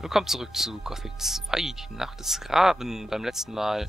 Willkommen zurück zu Gothic 2, die Nacht des Raben. Beim letzten Mal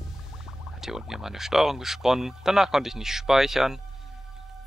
hat hier unten ja meine Steuerung gesponnen. Danach konnte ich nicht speichern.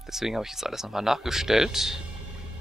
Deswegen habe ich jetzt alles nochmal nachgestellt.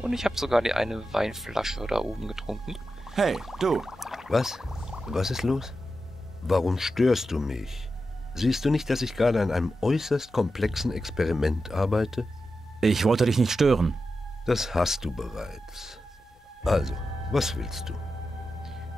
Und ich habe sogar die eine Weinflasche da oben getrunken. Hey, du. Was? Was ist los? Warum störst du mich? Siehst du nicht, dass ich gerade an einem äußerst komplexen Experiment arbeite? Ich wollte dich nicht stören. Das hast du bereits. Also, was willst du?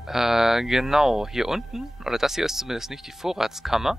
Äh, genau, hier unten, oder das hier ist zumindest nicht die Vorratskammer,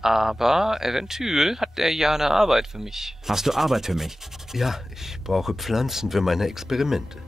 aber eventuell hat der ja eine Arbeit für mich. Hast du Arbeit für mich? Ja, ich brauche Pflanzen für meine Experimente.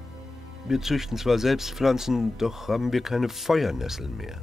Wir züchten zwar selbst Pflanzen, doch haben wir keine Feuernesseln mehr.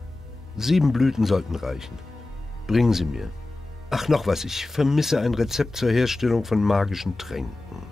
Sieben Blüten sollten reichen. Bringen sie mir. Ach, noch was, ich vermisse ein Rezept zur Herstellung von magischen Tränken.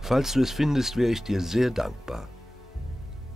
Falls du es findest, wäre ich dir sehr dankbar.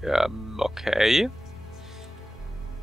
Ja, okay.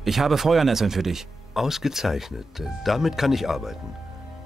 Ich habe Feuernesseln für dich. Ausgezeichnet. Damit kann ich arbeiten.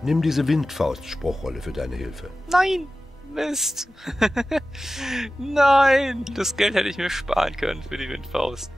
Nimm diese Windfaust-Spruchrolle für deine Hilfe. Nein! Mist! Nein! Das Geld hätte ich mir sparen können für die Windfaust.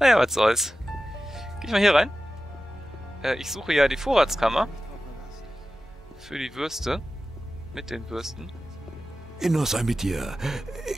Naja, was soll's. Geh ich mal hier rein. Äh, ich suche ja die Vorratskammer. Für die Würste. Mit den Würsten. Innos sei mit dir.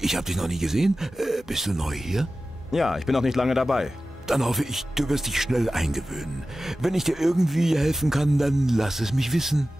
Ich habe dich noch nie gesehen. Äh, bist du neu hier? Ja, ich bin noch nicht lange dabei. Dann hoffe ich, du wirst dich schnell eingewöhnen. Wenn ich dir irgendwie helfen kann, dann lass es mich wissen.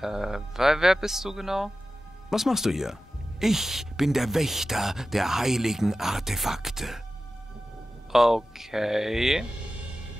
Äh, wer bist du genau? Was machst du hier? Ich bin der Wächter der heiligen Artefakte. Okay.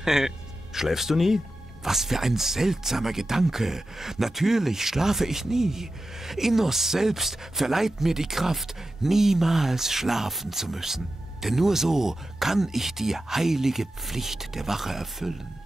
Schläfst du nie? Was für ein seltsamer Gedanke. Natürlich schlafe ich nie. Innos selbst verleiht mir die Kraft, niemals schlafen zu müssen. Denn nur so kann ich die heilige Pflicht der Wache erfüllen.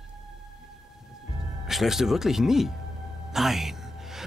Schläfst du wirklich nie? Nein,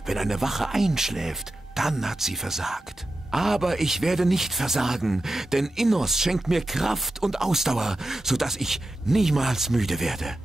wenn eine Wache einschläft, dann hat sie versagt. Aber ich werde nicht versagen, denn Innos schenkt mir Kraft und Ausdauer, sodass ich niemals müde werde.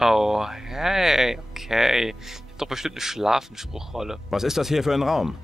Oh, hey, okay. Ich hab doch bestimmt eine Schlafenspruchrolle. Was ist das hier für ein Raum?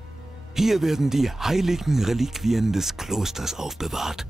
Hier werden die heiligen Reliquien des Klosters aufbewahrt.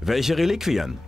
Welche Reliquien?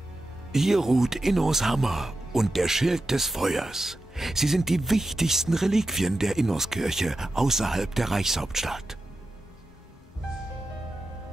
Hier ruht Innos Hammer und der Schild des Feuers. Sie sind die wichtigsten Reliquien der Innoskirche außerhalb der Reichshauptstadt.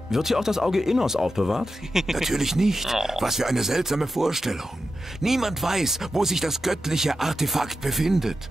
Wird hier auch das Auge Innos aufbewahrt? Natürlich nicht. Was für eine seltsame Vorstellung. Niemand weiß, wo sich das göttliche Artefakt befindet.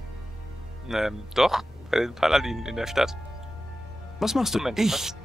Ähm, doch, bei den Paladinen in der Stadt. Was machst du? Moment, Ich- was?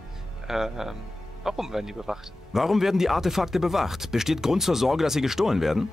Ähm, warum werden die bewacht? Warum werden die Artefakte bewacht? Besteht Grund zur Sorge, dass sie gestohlen werden?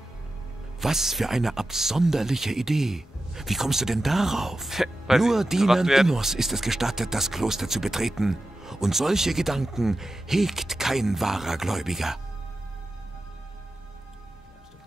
Was für eine absonderliche Idee. Wie kommst du denn darauf? Nur Dienern. Innos ist es gestattet, das Kloster zu betreten. Und solche Gedanken hegt kein wahrer Gläubiger.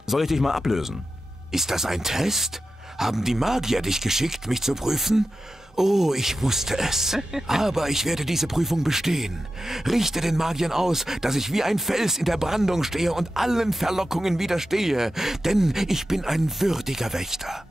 Soll ich dich mal ablösen? Ist das ein Test? Haben die Magier dich geschickt, mich zu prüfen? Oh, ich wusste es. Aber ich werde diese Prüfung bestehen. Richte den Magiern aus, dass ich wie ein Fels in der Brandung stehe und allen Verlockungen widerstehe. Denn ich bin ein würdiger Wächter.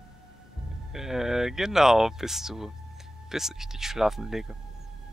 Äh, genau, bist du. Bis ich dich schlafen lege.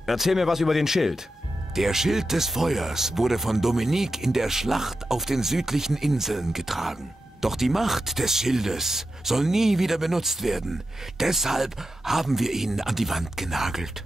Erzähl mir was über den Schild. Der Schild des Feuers wurde von Dominique in der Schlacht auf den südlichen Inseln getragen. Doch die Macht des Schildes soll nie wieder benutzt werden. Deshalb haben wir ihn an die Wand genagelt.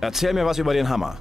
Erzähl mir was über den Hammer.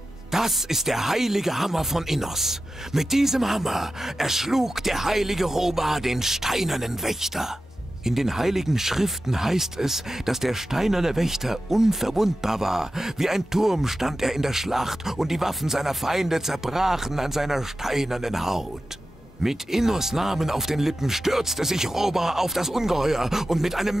Das ist der heilige Hammer von Innos. Mit diesem Hammer erschlug der heilige Roba den steinernen Wächter. In den heiligen Schriften heißt es, dass der steinerne Wächter unverwundbar war. Wie ein Turm stand er in der Schlacht und die Waffen seiner Feinde zerbrachen an seiner steinernen Haut. Mit Innos Namen auf den Lippen stürzte sich Roba auf das Ungeheuer und mit einem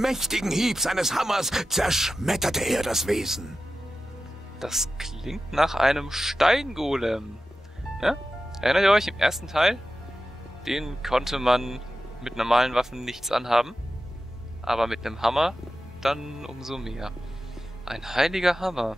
mächtigen Hieb seines Hammers zerschmetterte er das Wesen. Das klingt nach einem Steingolem. Ja? Erinnert ihr euch im ersten Teil? Den konnte man mit normalen Waffen nichts anhaben. Aber mit einem Hammer dann umso mehr. Ein heiliger Hammer.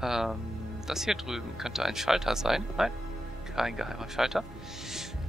Ähm, das hier drüben könnte ein Schalter sein. Nein, kein geheimer Schalter.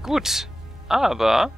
Gut, aber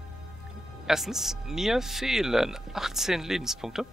erstens, mir fehlen 18 Lebenspunkte.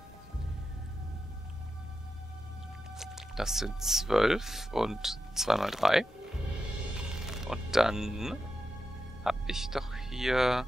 Das sind 12 und 2 mal 3. Und dann habe ich doch hier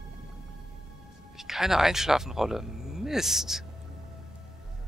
ich keine Einschlafenrolle. Mist.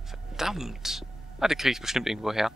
Verdammt. Ah, die kriege ich bestimmt irgendwo her.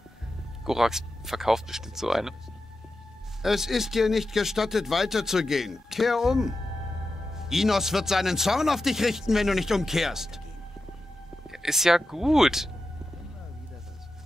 Gorax verkauft bestimmt so eine. Es ist dir nicht gestattet, weiterzugehen. Kehr um. Inos wird seinen Zorn auf dich richten, wenn du nicht umkehrst. Ist ja gut.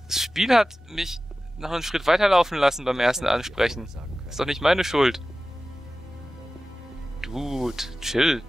Das Spiel hat mich noch einen Schritt weiterlaufen lassen beim ersten Ansprechen. Ist doch nicht meine Schuld. Dude, chill.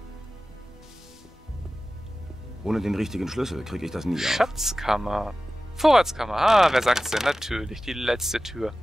Ohne den richtigen Schlüssel kriege ich das nie auf. Schatzkammer. Vorratskammer. Ah, wer sagt's denn? Natürlich, die letzte Tür.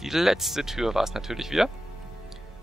Die letzte Tür war es natürlich wieder.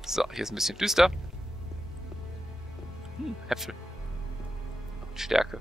So, hier ist ein bisschen düster. Hm, Äpfel. Stärke.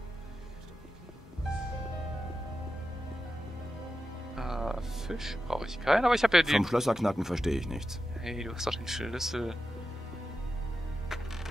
Äh, Fisch brauche ich keinen, aber ich habe ja Vom den... Schlösserknacken verstehe ich nichts. Hey, du hast doch den Schlüssel.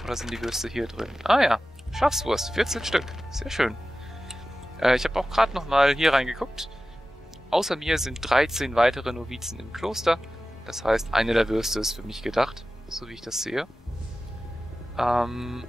Oder sind die Würste hier drin? Ah ja, Schafswurst, 14 Stück. Sehr schön. Äh, ich habe auch gerade nochmal hier reingeguckt. Außer mir sind 13 weitere Novizen im Kloster. Das heißt, eine der Würste ist für mich gedacht, so wie ich das sehe. Ähm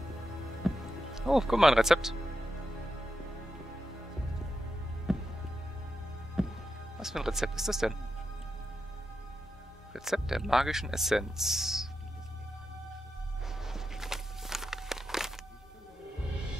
oh, guck mal, ein Rezept. Was für ein Rezept ist das denn? Rezept der magischen Essenz.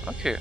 Okay.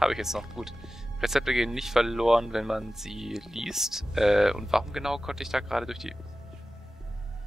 Habe ich jetzt noch. Gut. Rezepte gehen nicht verloren, wenn man sie liest. Äh, und warum genau konnte ich da gerade durch die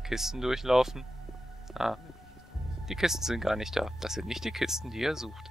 Kisten durchlaufen? Ah. Die Kisten sind gar nicht da. Das sind nicht die Kisten, die er sucht.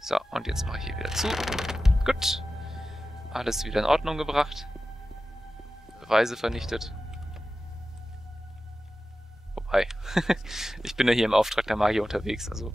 So, und jetzt mache ich hier wieder zu. Gut. Alles wieder in Ordnung gebracht. Beweise vernichtet. Wobei, ich bin ja hier im Auftrag der Magier unterwegs, also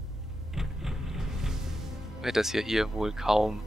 wird das ja hier wohl kaum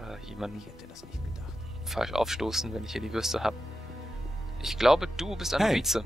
äh, jemanden falsch aufstoßen, wenn ich hier die Würste habe. Ich glaube, du bist ein Hey. Novize,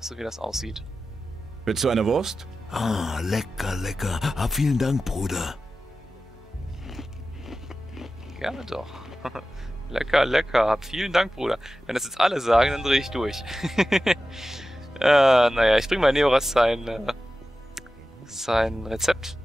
so wie das aussieht. Willst du eine Wurst? Ah, lecker, lecker. Ah, vielen Dank, Bruder. Gerne doch. lecker, lecker. Hab vielen Dank, Bruder. Wenn das jetzt alle sagen, dann drehe ich durch. äh, naja, ich bring mal Neoras sein, äh, sein Rezept.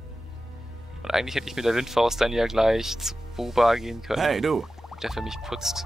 Und eigentlich hätte ich mit der Windfaust dann ja gleich zu Boba gehen können, Hey, du. der für mich putzt.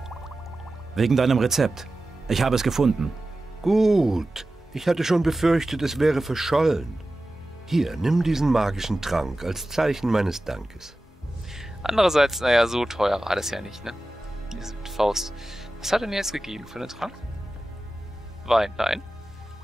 Wegen deinem Rezept. Ich habe es gefunden. Gut. Ich hatte schon befürchtet, es wäre verschollen. Hier, nimm diesen magischen Trank als Zeichen meines Dankes. Andererseits, naja, so teuer war das ja nicht, ne? Diese Faust. Was hat er mir jetzt gegeben für einen Trank? Wein, nein.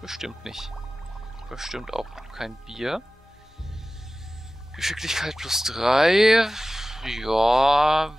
Bestimmt nicht. Bestimmt auch kein Bier. Geschicklichkeit plus drei. Ja.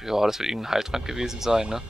Ja, das wird irgendein Heiltrank gewesen sein, ne?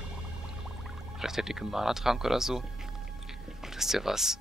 Vielleicht der dicke Mana-Trank oder so. Das ist ja was.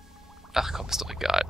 Ach komm, ist doch egal.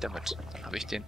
Damit. Dann habe ich den.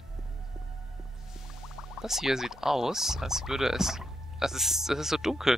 Das hier sieht aus, als würde es... Das ist, das ist so dunkel.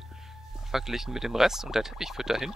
Verglichen mit dem Rest und der Teppich führt dahin.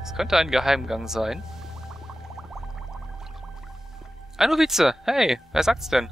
Das könnte ein Geheimgang sein. Ein Novize! Hey, wer sagt's denn?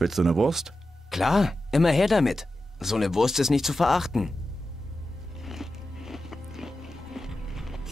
Willst du eine Wurst? Klar, immer her damit. So eine Wurst ist nicht zu verachten.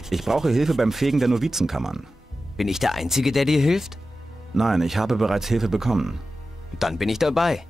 Ich brauche Hilfe beim Fegen der Novizenkammern. Bin ich der Einzige, der dir hilft? Nein, ich habe bereits Hilfe bekommen. Dann bin ich dabei.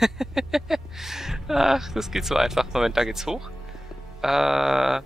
Ach, das geht so einfach. Moment, da geht's hoch. Äh, da...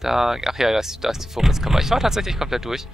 Ach ja, da ist, da ist die Vorratskammer. Ich war tatsächlich komplett durch.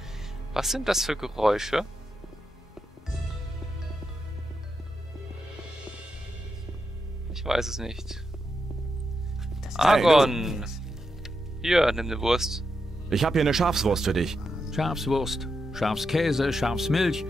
Was sind das für Geräusche? Ich weiß es nicht. Argon! Hier, nimm eine Wurst. Ich habe hier eine Schafswurst für dich. Schafswurst, Schafskäse, Schafsmilch.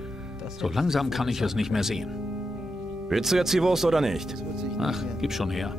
So langsam kann ich es nicht mehr sehen. Willst du jetzt die Wurst oder nicht? Ach, gib schon her.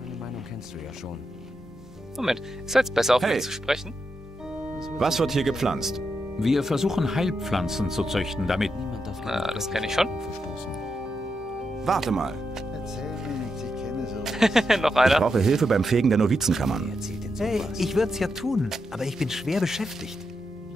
Meine Meinung kennst du ja schon. Moment, ist jetzt besser auf Hey. mich zu sprechen? Was wird hier gepflanzt? Wir versuchen Heilpflanzen zu züchten, damit Na, Ah, das kenn ich schon. Warte mal. Erzähl mir nichts, ich kenne so. Noch Ich einer? brauche Hilfe beim Fegen der Novizenkammern. Hey, ich würde es ja tun, aber ich bin schwer beschäftigt.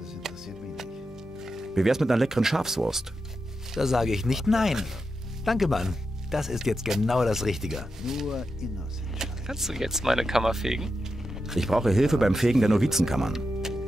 Das interessiert mich nicht. Wie wär's mit einer leckeren Schafswurst? Da sage ich nicht nein. Danke, Mann. Das ist jetzt genau das Richtige. Kannst du jetzt meine Kammer fegen? Ich brauche Hilfe beim Fegen der Novizenkammern.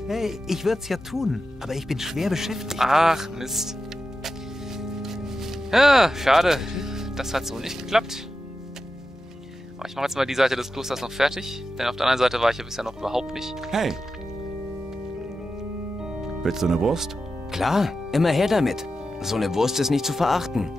Hey, ich würde es ja tun, aber ich bin schwer beschäftigt. Ach, Mist. Ja, schade. Das hat so nicht geklappt. Aber ich mache jetzt mal die Seite des Klosters noch fertig, denn auf der anderen Seite war ich ja bisher noch überhaupt nicht. Hey. Willst du eine Wurst? Klar, immer her damit. So eine Wurst ist nicht zu verachten.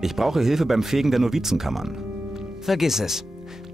Ich brauche Hilfe beim Fegen der Novizenkammern. Vergiss es.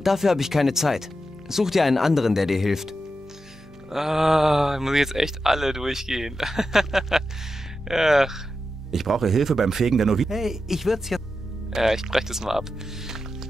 Dafür habe ich keine Zeit. Such dir einen anderen, der dir hilft. Ah, muss ich jetzt echt alle durchgehen. Ach, Ich brauche Hilfe beim Fegen der Novizen. Hey, ich würde es ja... ja, ich brech das mal ab.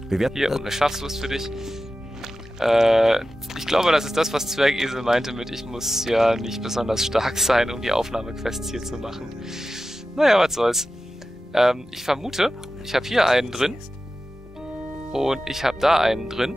Bewert Hier, und eine Schafswurst für dich. Äh, ich glaube, das ist das, was Zwergesel meinte mit, ich muss ja nicht besonders stark sein, um die Aufnahmequests hier zu machen. Naja, was soll's. Ähm, ich vermute, ich habe hier einen drin. Und ich habe da einen drin.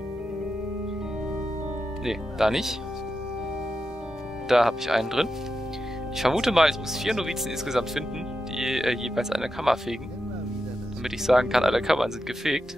Nee, da nicht. Da habe ich einen drin. Ich vermute mal, ich muss vier Novizen insgesamt finden, die äh, jeweils eine Kammer fegen. Damit ich sagen kann, alle Kammern sind gefegt.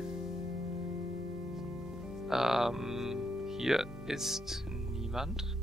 Ähm, hier ist niemand.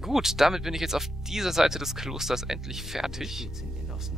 Gut, damit bin ich jetzt auf dieser Seite des Klosters endlich fertig.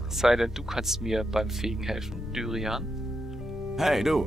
Es sei denn, du kannst mir beim Fegen helfen, Dyrian. Hey, du.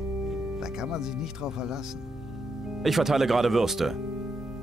Da kann man sich nicht drauf verlassen. Ich verteile gerade Würste.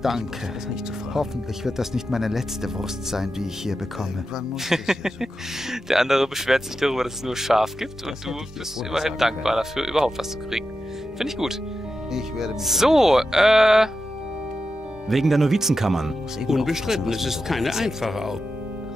Danke. Das ist nicht zu fragen. Hoffentlich wird das nicht meine letzte Wurst sein, die ich hier bekomme. Der andere beschwert sich darüber, dass es nur Schaf gibt und du bist immerhin dankbar dafür, überhaupt was zu kriegen. Finde ich gut. Ich werde mich So, äh, Wegen der Novizenkammern. Unbestritten, es ist keine einfache Aufgabe.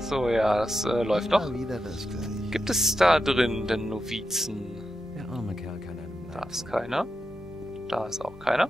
so ja, das äh, läuft doch. Gibt es da drin denn Novizen? Der arme Kerl kann einem Da ist keiner. Da ist auch keiner.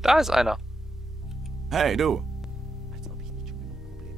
Da ist einer. Hey, du. Als ob ich nicht schon genug Probleme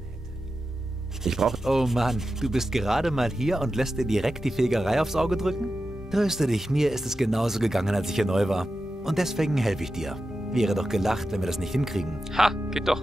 hätte. Ich brauche... Oh Mann, du bist gerade mal hier und lässt dir direkt die Fegerei aufs Auge drücken? Tröste dich, mir ist es genauso gegangen, als ich hier neu war. Und deswegen helfe ich dir. Wäre doch gelacht, wenn wir das nicht hinkriegen. Ha, geht doch.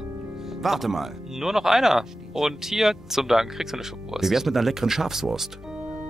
Warte mal. Nur noch einer. Und hier, zum Dank, kriegst du eine Schubwurst. Wie wär's mit einer leckeren Schafswurst?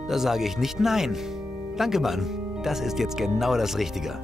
Da sage ich nicht nein. Danke, Mann. Das ist jetzt genau das Richtige.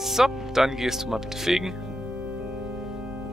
So, dann gehst du mal bitte fegen.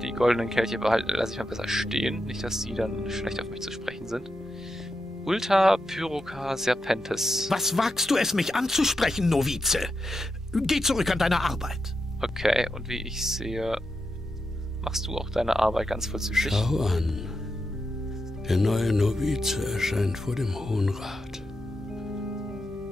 Die goldenen Kelche behalte, lasse ich mal besser stehen. Nicht, dass die dann schlecht auf mich zu sprechen sind. Ulta Pyroca Serpentis. Was wagst du es, mich anzusprechen, Novize? Geh zurück an deine Arbeit. Okay, und wie ich sehe, machst du auch deine Arbeit ganz vollzüglich. Schau an. Der neue Novize erscheint vor dem Hohen Rat.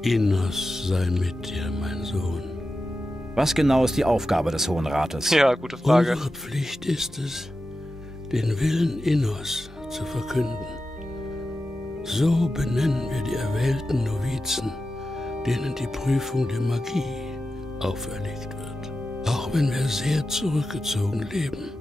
Innos sei mit dir, mein Sohn. Was genau ist die Aufgabe des Hohen Rates? Ja, gute Frage. Unsere Pflicht ist es, den Willen Innos zu verkünden. So benennen wir die erwählten Novizen, denen die Prüfung der Magie auferlegt wird. Auch wenn wir sehr zurückgezogen leben,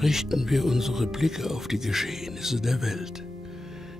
richten wir unsere Blicke auf die Geschehnisse der Welt.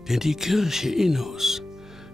Denn die Kirche Innos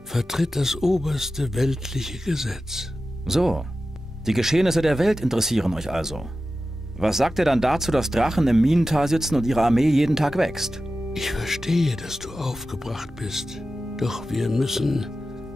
vertritt das oberste weltliche Gesetz. So. Die Geschehnisse der Welt interessieren euch also. Was sagt ihr dann dazu, dass Drachen im Minental sitzen und ihre Armee jeden Tag wächst? Ich verstehe, dass du aufgebracht bist. Doch wir müssen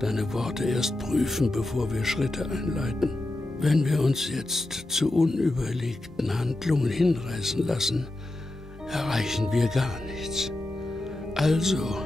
deine Worte erst prüfen, bevor wir Schritte einleiten. Wenn wir uns jetzt zu unüberlegten Handlungen hinreißen lassen, erreichen wir gar nichts. Also,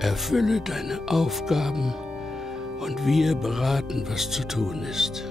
erfülle deine Aufgaben und wir beraten, was zu tun ist.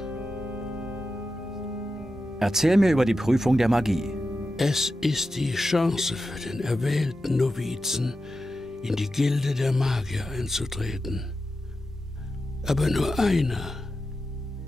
Erzähl mir über die Prüfung der Magie. Es ist die Chance für den erwählten Novizen, in die Gilde der Magier einzutreten. Aber nur einer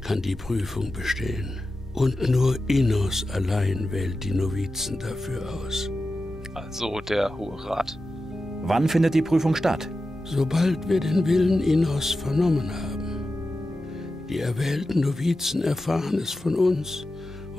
kann die Prüfung bestehen. Und nur Innos allein wählt die Novizen dafür aus. Also der Hohe Rat. Wann findet die Prüfung statt? Sobald wir den Willen Innos vernommen haben. Die erwählten Novizen erfahren es von uns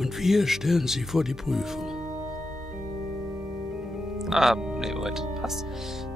und wir stellen sie vor die Prüfung. Ah, nee, Moment, passt.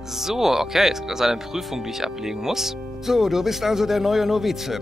So, okay, es gibt also eine Prüfung, die ich ablegen muss. So, du bist also der neue Novize.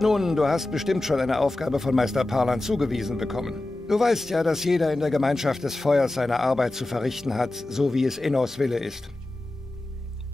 Nun, du hast bestimmt schon eine Aufgabe von Meister Parlan zugewiesen bekommen. Du weißt ja, dass jeder in der Gemeinschaft des Feuers seine Arbeit zu verrichten hat, so wie es Innos Wille ist.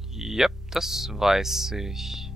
Yep, das weiß ich.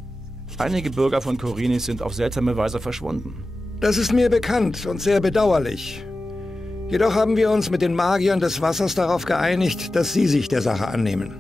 Einige Bürger von Korinis sind auf seltsame Weise verschwunden. Das ist mir bekannt und sehr bedauerlich. Jedoch haben wir uns mit den Magiern des Wassers darauf geeinigt, dass sie sich der Sache annehmen.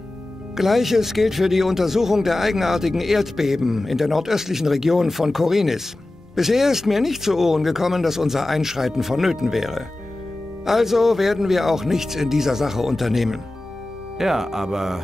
Gleiches gilt für die Untersuchung der eigenartigen Erdbeben in der nordöstlichen Region von Korinis. Bisher ist mir nicht zu Ohren gekommen, dass unser Einschreiten vonnöten wäre. Also werden wir auch nichts in dieser Sache unternehmen. Ja, aber...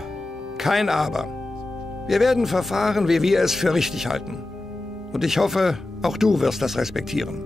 Kein Aber. Wir werden verfahren, wie wir es für richtig halten. Und ich hoffe, auch du wirst das respektieren.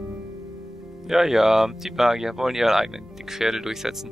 Ja, ja, die Magier wollen ihren eigenen Pferde durchsetzen.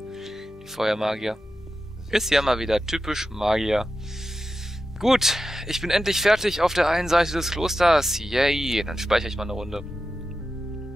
Die Feuermagier. Ist ja mal wieder typisch Magier. Gut, ich bin endlich fertig auf der einen Seite des Klosters. Yay, dann speichere ich mal eine Runde.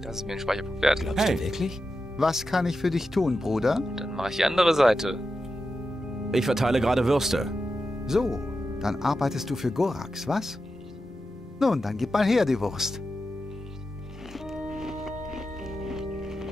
Das ist mir ein Speicherpunkt wert. Glaubst hey. du wirklich? Was kann ich für dich tun, Bruder? Dann mache ich die andere Seite. Ich verteile gerade Würste. So, dann arbeitest du für Gorax, was? Nun, dann gib mal her die Wurst.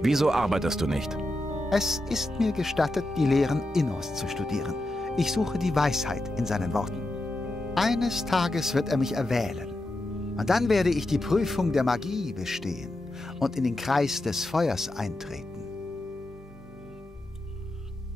Wieso arbeitest du nicht? Es ist mir gestattet, die Lehren Innos zu studieren. Ich suche die Weisheit in seinen Worten. Eines Tages wird er mich erwählen. Und dann werde ich die Prüfung der Magie bestehen und in den Kreis des Feuers eintreten.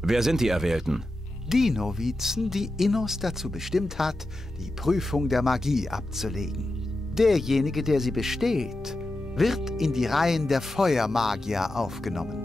Wer sind die Erwählten? Die Novizen, die Innos dazu bestimmt hat, die Prüfung der Magie abzulegen. Derjenige, der sie besteht, wird in die Reihen der Feuermagier aufgenommen.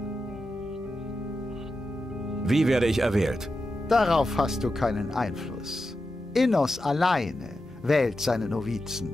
Wie werde ich erwählt? Darauf hast du keinen Einfluss. Innos alleine wählt seine Novizen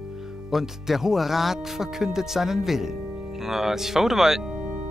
und der Hohe Rat verkündet seinen Willen. Na, ich vermute mal,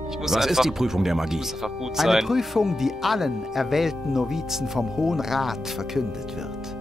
ich muss Was einfach, ist die Prüfung der Magie? muss einfach gut Eine. Prüfung, die allen erwählten Novizen vom Hohen Rat verkündet wird.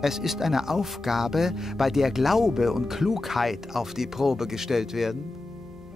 Es ist eine Aufgabe, bei der Glaube und Klugheit auf die Probe gestellt werden.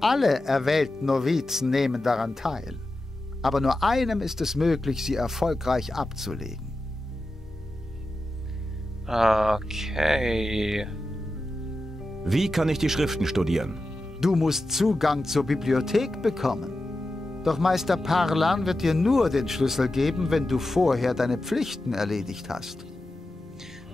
Alle erwählten Novizen nehmen daran teil. Aber nur einem ist es möglich, sie erfolgreich abzulegen. Okay. Wie kann ich die Schriften studieren? Du musst Zugang zur Bibliothek bekommen. Doch Meister Parlan wird dir nur den Schlüssel geben, wenn du vorher deine Pflichten erledigt hast.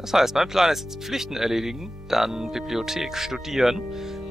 Das heißt, mein Plan ist jetzt Pflichten erledigen, dann Bibliothek studieren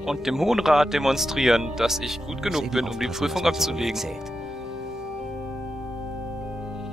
und dem Hohen Rat demonstrieren, dass ich gut genug bin, um die Prüfung abzulegen.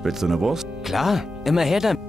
Willst du eine Wurst? Klar, immer her damit.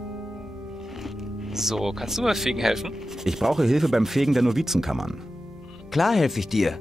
So, kannst du mir fegen helfen? Ich brauche Hilfe beim Fegen der Novizenkammern. Klar helfe ich dir.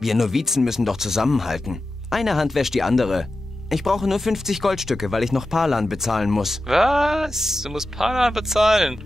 Wir Novizen müssen doch zusammenhalten. Eine Hand wäscht die andere. Ich brauche nur 50 Goldstücke, weil ich noch Palan bezahlen muss. Was? Du musst Palan bezahlen?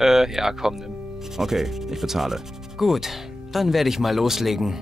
Äh, ja, komm, nimm. Okay, ich bezahle. Gut, dann werde ich mal loslegen.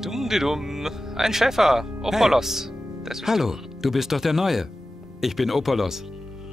Dumm die dumm. Ein Schäfer. Opolos. Ist Hallo, du bist doch der Neue. Ich bin Opolos.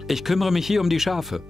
Ich kümmere mich hier um die Schafe.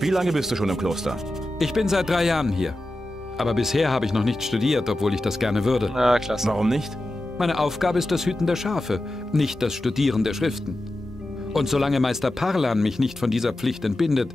Wie lange bist du schon im Kloster? Ich bin seit drei Jahren hier. Aber bisher habe ich noch nicht studiert, obwohl ich das gerne würde. Na, klasse. Warum nicht? Meine Aufgabe ist das Hüten der Schafe, nicht das Studieren der Schriften. Und solange Meister Parlan mich nicht von dieser Pflicht entbindet,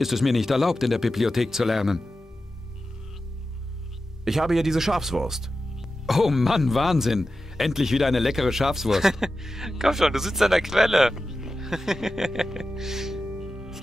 ist es mir nicht erlaubt, in der Bibliothek zu lernen. Ich habe hier diese Schafswurst. Oh Mann, Wahnsinn. Endlich wieder eine leckere Schafswurst. Komm schon, du sitzt an der Quelle.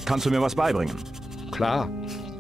Kannst du mir was beibringen? Klar.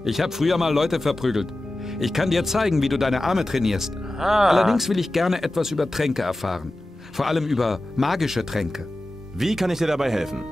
Ich habe früher mal Leute verprügelt. Ich kann dir zeigen, wie du deine Arme trainierst. Ah. Allerdings will ich gerne etwas über Tränke erfahren. Vor allem über magische Tränke. Wie kann ich dir dabei helfen?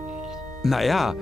Naja,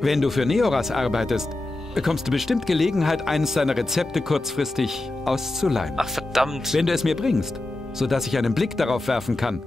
wenn du für Neoras arbeitest, bekommst du bestimmt Gelegenheit, eines seiner Rezepte kurzfristig auszuleihen. Ach, verdammt. Wenn du es mir bringst, sodass ich einen Blick darauf werfen kann,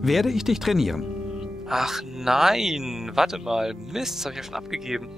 werde ich dich trainieren. Ach nein, warte mal. Mist, das habe ich ja schon abgegeben.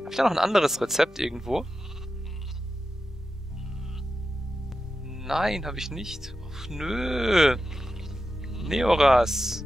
Habe ich da noch ein anderes Rezept irgendwo? Nein, habe ich nicht. Ach nö. Neoras.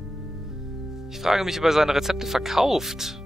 Ich frage mich, ob er seine Rezepte verkauft.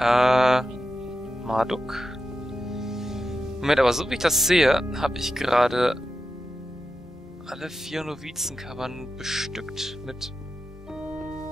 Äh, Marduk. Moment, aber so wie ich das sehe, habe ich gerade alle vier Novizenkammern bestückt mit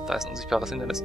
da ist ein unsichtbares Hindernis,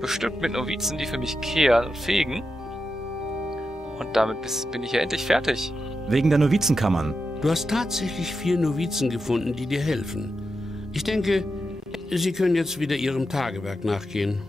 bestückt mit Novizen, die für mich kehren und fegen. Und damit bin ich ja endlich fertig. Wegen der Novizenkammern. Du hast tatsächlich vier Novizen gefunden, die dir helfen. Ich denke, sie können jetzt wieder ihrem Tagewerk nachgehen.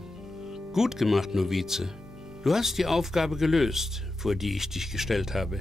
Gut gemacht, Novize. Du hast die Aufgabe gelöst, vor die ich dich gestellt habe.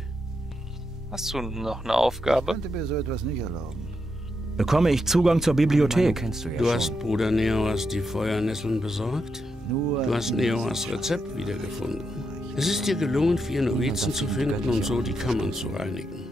Hast du noch eine Aufgabe? könnte mir so etwas nicht erlauben. Bekomme ich Zugang zur Bibliothek? Du hast Bruder Neoas die Feuernesseln besorgt. Nur Du hast Neoas Rezept wiedergefunden. Es ist dir gelungen, vier Novizen zu finden und so die Kammern zu reinigen.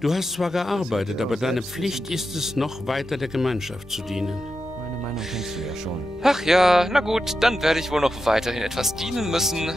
Du hast zwar gearbeitet, aber deine Pflicht ist es, noch weiter der Gemeinschaft zu dienen. Meine Meinung kennst du ja schon. Ach ja, na gut, dann werde ich wohl noch weiterhin etwas dienen müssen.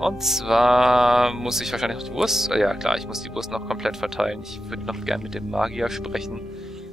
Und zwar muss ich wahrscheinlich noch die Wurst... äh, Ja klar, ich muss die Wurst noch komplett verteilen. Ich würde noch gern mit dem Magier sprechen.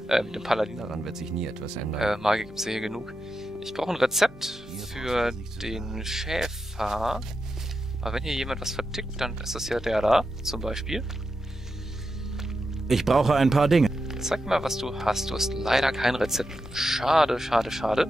Äh, mit dem Paladin. Daran wird sich nie etwas ändern. Äh, Magier gibt's ja hier genug. Ich brauche ein Rezept für den Schäfer. Aber wenn hier jemand was vertickt, dann ist das ja der da, zum Beispiel. Ich brauche ein paar Dinge. Zeig mal, was du hast. Du hast leider kein Rezept. Schade, schade, schade.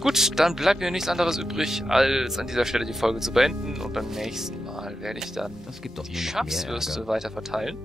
Gut, dann bleibt mir nichts anderes übrig, als an dieser Stelle die Folge zu beenden. Und beim nächsten Mal werde ich dann Das gibt doch die Schafswürste weiter verteilen.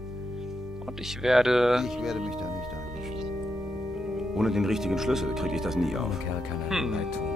Und ich werde... Ich werde mich da nicht einmischen. Ohne den richtigen Schlüssel kriege ich das nie auf. Kerl kann Hm. einem leid tun.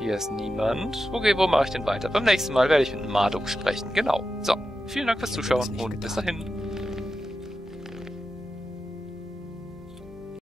Hier ist niemand. Okay, wo mache ich denn weiter? Beim nächsten Mal werde ich mit Marduk sprechen. Genau. So, vielen Dank fürs Zuschauen und bis dahin.